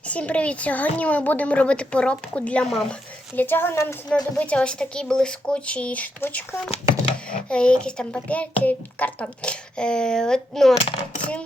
Всім привіт! Сьогодні ми будемо робити поробку для мам. Для цього нам знадобиться ось такі блискучі штучки, е, якісь там папірки, картон, е, ножниці,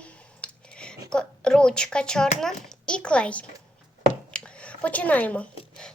ручка чорна і клей. Починаємо.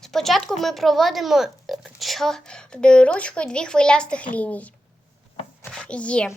Спочатку ми проводимо е, чорною ручкою дві хвилястих ліній. Є.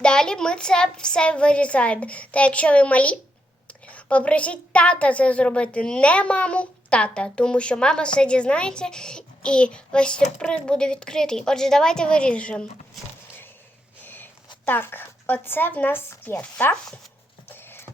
Далі ми це все вирізаємо. Та якщо ви малі, попросіть тата це зробити, не маму, тата, тому що мама все дізнається і весь сюрприз буде відкритий. Отже, давайте виріжемо. Так, оце в нас є, так?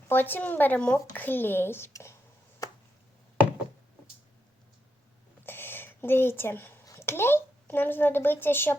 Потім беремо клей. Дивіться, клей нам знадобиться, щоб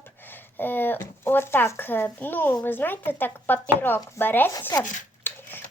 е, отак, е, ну, ви знаєте, так папірок береться,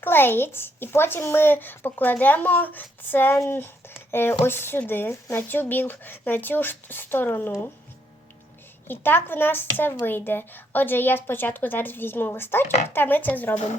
клеїть, і потім ми покладемо це е, ось сюди, на цю біл, на цю сторону. І так в нас це вийде. Отже, я спочатку зараз візьму листочок, та ми це зробимо.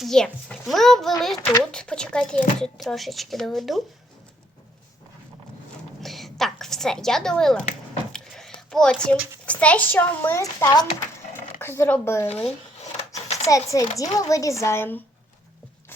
Є. Ми обвели тут. Почекайте, я тут трошечки доведу. Так, все, я довела. Потім все, що ми там зробили, все це діло вирізаємо.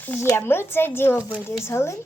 Є, ми це діло вирізали.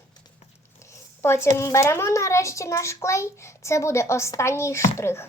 Потім беремо нарешті наш клей. Це буде останній штрих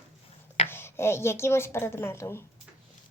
е, якимось предметом.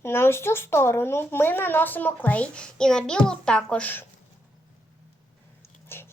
На ось цю сторону ми наносимо клей і на білу також.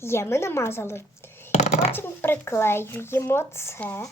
Є, ми намазали. Потім приклеюємо це,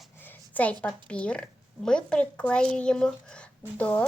цей папір. Ми приклеюємо до.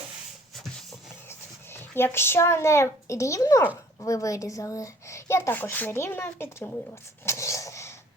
Якщо не рівно ви вирізали, я також не рівно підтримую вас.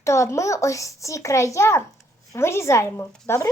То ми ось ці края вирізаємо. Добре?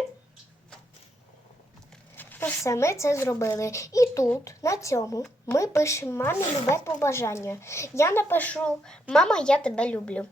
Ну все, ми це зробили. І тут, на цьому, ми пишемо мамі любе побажання. Я напишу Мама, я тебе люблю.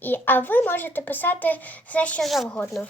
І, а ви можете писати все, що завгодно.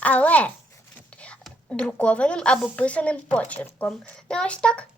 Але друкованим або писаним почерком. Не ось так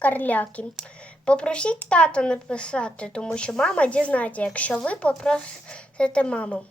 карляки. Попросіть тата написати, тому що мама дізнається, якщо ви попросите маму.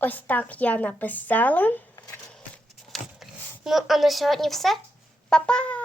Ось так я написала. Ну, а на сьогодні все. Па-па!